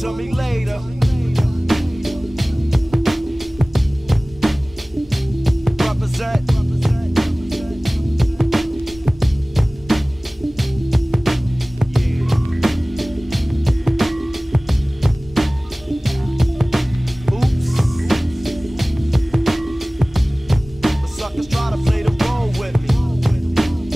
tell me later.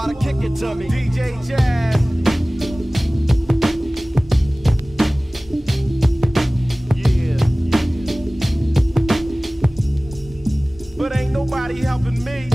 why to kick it to me. DJ Jazz. Yeah. But ain't nobody helping me.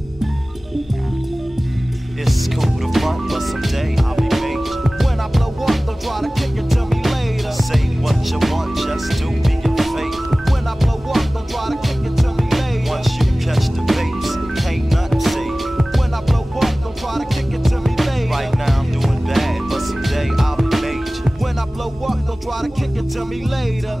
try to kick it to me later.